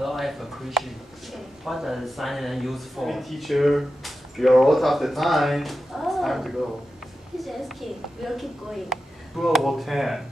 Hello, I have a question. Okay. What does sign and use for? Hey teacher, we are out of the time. it's oh. Time to Oh, go. he's asking. We'll keep going. 12:10.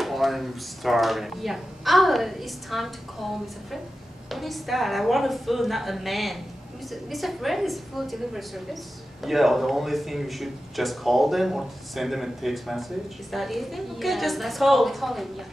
I'm starving. Yeah. Oh, it's time to call Mr. Fred. What is that? I want a food, not a man. Mr. Mr. Fred is food delivery service. Yeah, the only thing you should just call them or send them a text message. Is that easy? Okay, Yeah, just let's call. call. Call him. Yeah.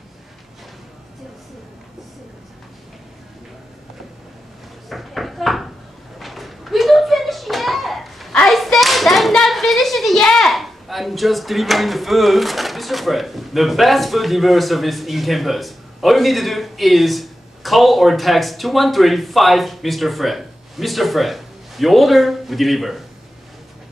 We don't finish yet. I said I'm not finished yet. I'm just delivering the food. Mr. Fred, the best food delivery service in campus. All you need to do is call or text 2135 Mr. Fred. Mr. Fred, your order, we deliver.